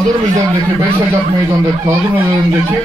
Adır üzerindeki 5 Ocak Meydanı'ndaki kaldırım önündeki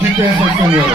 kitleye sesleniyorum.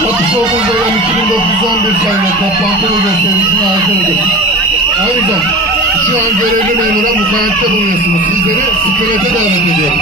Çatışma Okul'dan 2911 sayılı toplantı ve gösterisini hazırladık. Ayrıca şu an görevli memura mukayyette bulunuyorsunuz. Sizleri sükunete davet ediyorum.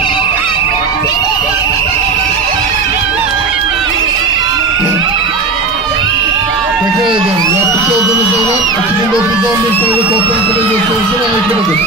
Tekrar ediyorum. Yapmış olduğunuz olan 2911 sayılı toplantı ve gösterisine aykırıdır.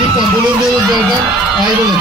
Lütfen bulunduğunuz yerden ayrılın.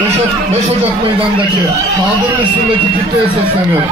Beş, Beş Ocak meydandaki kaldırım üstündeki kitleye sesleniyorum.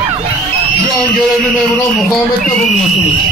Şu an görevli memura mukavemette bulunuyorsunuz.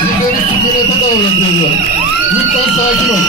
Sizleri sükunete davet ediyorum. Lütfen sakin olun.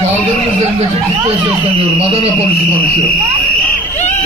Kaldırım üzerindeki kitleye sesleniyorum. Adana polisi konuşuyor.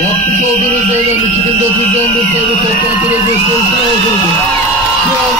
Yapmış olduğunuz eylem 2911 sayılı toplantı ve gösterisine hazırdır. Şu an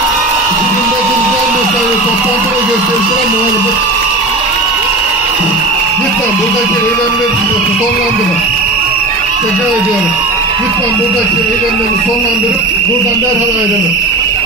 2911 sayılı toplantı ve gösterisine muhalefet. Lütfen buradaki eylemleri sonlandırın. Tekrar ediyorum. Lütfen buradaki eylemleri sonlandırıp buradan derhal ayrılın.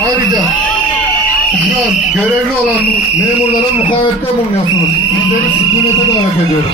Ayrıca şu görevli olan memurlara mukavette bulunuyorsunuz. Sizleri sükunete davet ediyorum.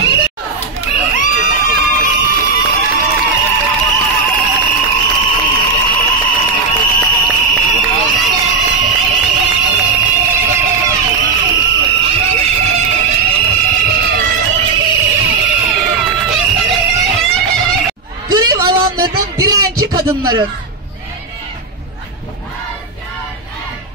Grev alanlarının direnci kadınları.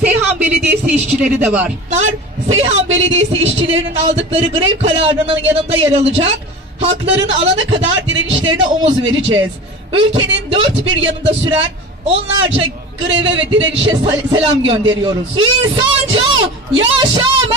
Seyhan Belediyesi işçileri de var. Bunlar Seyhan Belediyesi işçilerinin aldıkları grev kararının yanında yer alacak. Haklarını alana kadar direnişlerine omuz vereceğiz. Ülkenin dört bir yanında süren onlarca greve ve direnişe selam gönderiyoruz. İnsanca yaşamak